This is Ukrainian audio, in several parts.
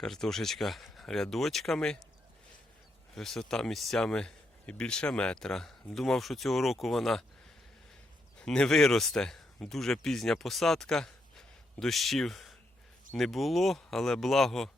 Картошечка рядочками, висота місцями і більше метра. Думав, що цього року вона не виросте. Дуже пізня посадка, дощів не було, але благо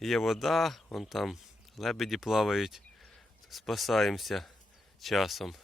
є вода, вон там лебеді плавають, спасаємося часом.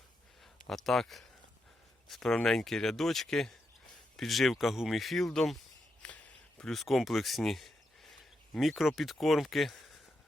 А так, справненькі рядочки, підживка гуміфілдом, плюс комплексні мікропідкормки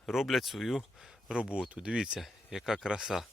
роблять свою роботу. Дивіться, яка краса,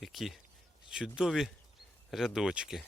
які чудові рядочки.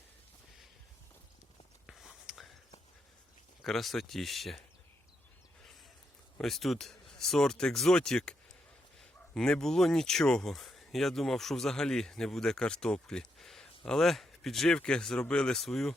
Красотіще. Ось тут сорт екзотік. Не було нічого. Я думав, що взагалі не буде картоплі. Але підживки зробили свою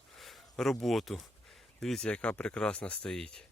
роботу. Дивіться, яка прекрасна стоїть.